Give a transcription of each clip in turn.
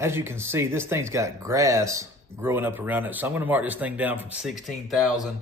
As you can see, this thing's got grass growing up around it. So I'm gonna mark this thing down from 16,000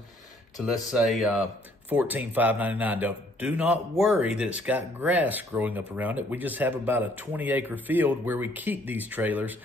to let's say uh, 14,599. Now, do not worry that it's got grass growing up around it. We just have about a 20 acre field where we keep these trailers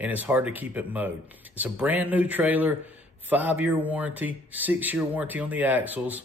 and it's hard to keep it mowed. It's a brand new trailer, five year warranty, six year warranty on the axles,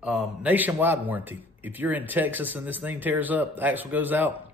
um, nationwide warranty. If you're in Texas and this thing tears up, the axle goes out,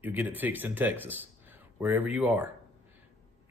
you'll get it fixed in Texas, wherever you are.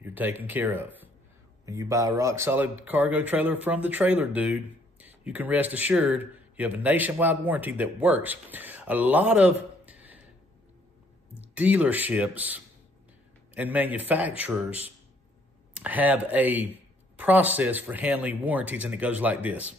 You're taken care of. When you buy a rock solid cargo trailer from the trailer dude, you can rest assured you have a nationwide warranty that works. A lot of dealerships and manufacturers have a process for handling warranties, and it goes like this.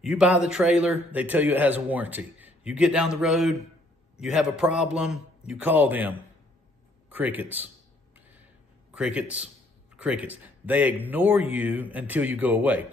You buy the trailer, they tell you it has a warranty. You get down the road, you have a problem, you call them. Crickets. Crickets. Crickets. They ignore you until you go away.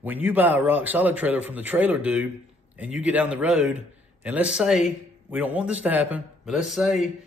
When you buy a rock solid trailer from the trailer dude and you get down the road, and let's say, we don't want this to happen, but let's say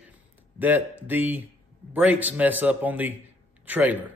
that the brakes mess up on the trailer.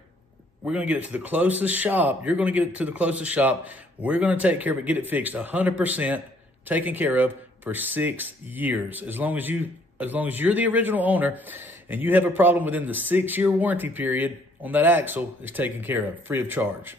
We're going to get it to the closest shop. You're going to get it to the closest shop. We're going to take care of it, get it fixed 100% taken care of for six years. As long as you, as long as you're the original owner and you have a problem within the six year warranty period on that axle is taken care of free of charge.